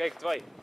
que é que te veio?